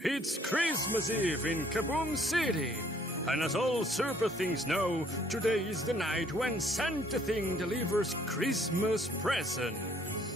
It's Christmas Eve in Kaboom City. And as all super things know, today is the night when Santa Thing delivers Christmas presents.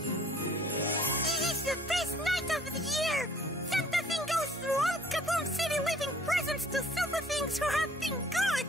It is the best night of the year! Santa Thing goes through all Kaboom City leaving presents to super things who have been good!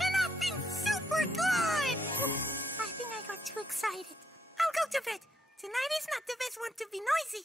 And I've been super good! I think I got too excited. I'll go to bed. Tonight is not the best one to be noisy.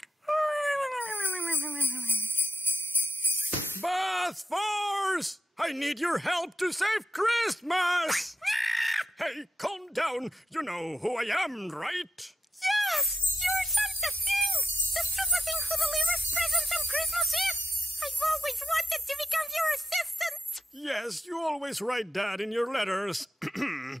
Bath Force! I need your help to save Christmas! hey, calm down. You know who I am, right? Yes! You're Santa Thing! The super thing who delivers presents on Christmas Eve! I've always wanted to become your assistant! Yes, you always write that in your letters.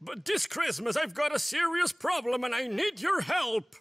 but this Christmas I've got a serious problem and I need your help.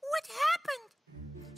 What happened?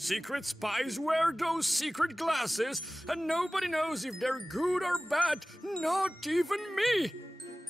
Secret spies wear those secret glasses, and nobody knows if they're good or bad, not even me.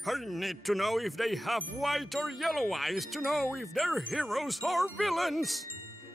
I need to know if they have white or yellow eyes to know if they're heroes or villains.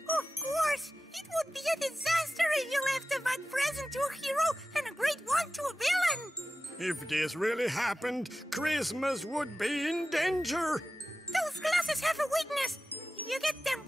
Of course! It would be a disaster if you left a bad present to a hero and a great one to a villain! If this really happened, Christmas would be in danger. Those glasses have a weakness. If you get them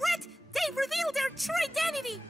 true identity.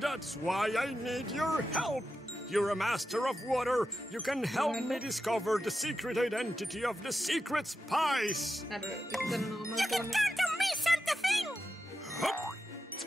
That's why I need your help. You're a master of water. You can help me discover the secret identity of the secret spies. Aduh, kita normal You can count on me, Santa Thing!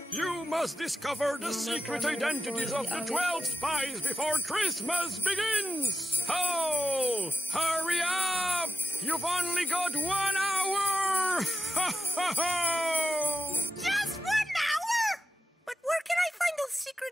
You must discover the secret identities of the 12 spies before Christmas begins! Oh, hurry up! You've only got one hour! Ha ha ha!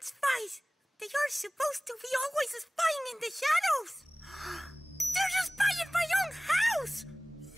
Secret spies? They are supposed to be always spying in the shadows. They're just spying my own house!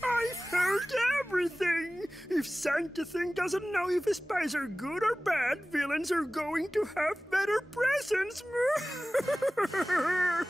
I've heard everything. If Santa Thing doesn't know if spies are good or bad, villains are going to have better presents.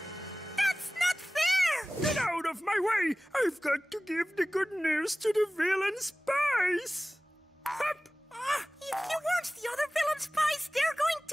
That's not fair! Get out of my way! I've got to give the good news to the villain spies. Hup! Ah, if he warns the other villain spies, they're going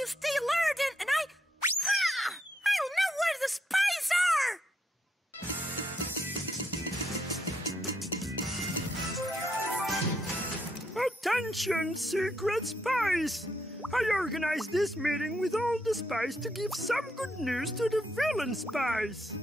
Attention, secret spies! I organized this meeting with all the spies to give some good news to the villain spies.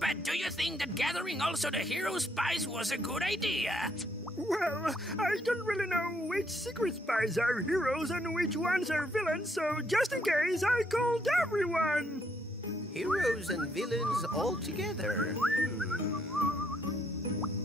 But do you think that gathering also the hero spies was a good idea? Well, I don't really know which secret spies are heroes and which ones are villains, so just in case, I called everyone. Heroes and villains all together. Hmm.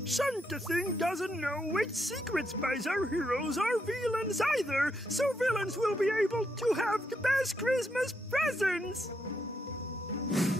Santa Thing doesn't know which secret spies are heroes or villains either, so villains will be able to have the best Christmas presents.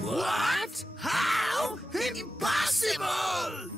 What? How? Impossible!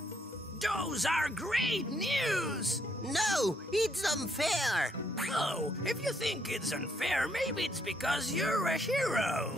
Those are great news! No, it's unfair. Oh, if you think it's unfair, maybe it's because you're a hero.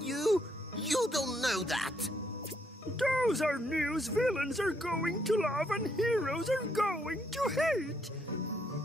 You, you don't know that. Those are news villains are going to love and heroes are going to hate.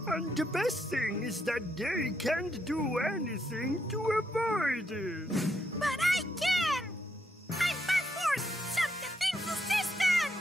And the best thing is that they can't do anything to avoid it. But I can! I'm back for Santa Thing's assistant!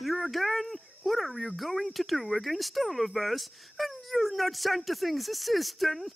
You again? What are you going to do against all of us? And you're not Santa Thing's assistant.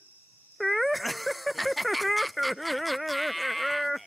Eh?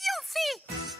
You'll see!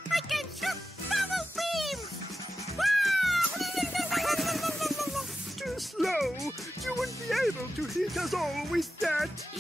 Able to hit us all with that.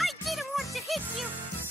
I didn't want to hit you!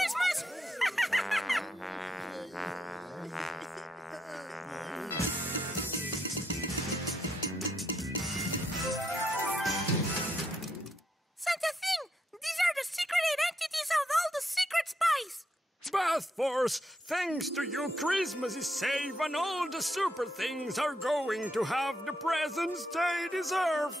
Bath Force. Thanks to you, Christmas is safe and all the super things are going to have the presents they deserve.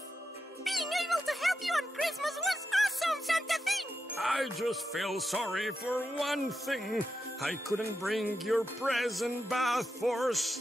Being able to help you on Christmas was awesome, Santa Thing! I just feel sorry for one thing. I couldn't bring your present, Bath Force.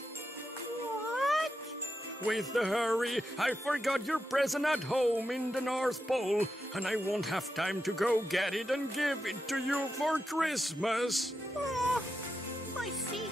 What? With the hurry, I forgot your present at home in the North Pole, and I won't have time to go get it and give it to you for Christmas. Oh, I see.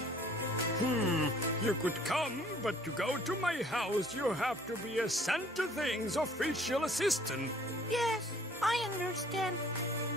Hmm, you could come, but to go to my house, you have to be a Santa Things official assistant. Yes, I understand.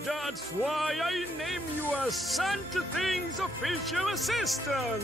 That's why I name you a Santa Things official assistant.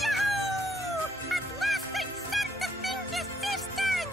Yahoo! At last I'm Santa Thing's assistant!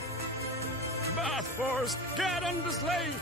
Bath Force, get on the sleigh.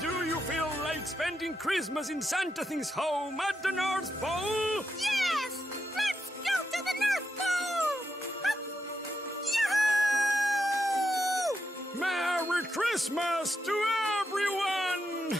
Do you feel like spending Christmas in Santa Things' home at the North Pole? Yes! Let's go to the North Pole! Yahoo! Merry Christmas to everyone!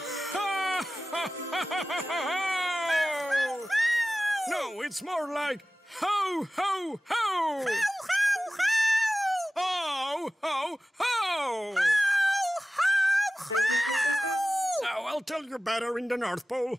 no, it's more like ho, ho, ho! Ho, ho, ho! Ho, ho, ho! I'll tell you better in the North Pole.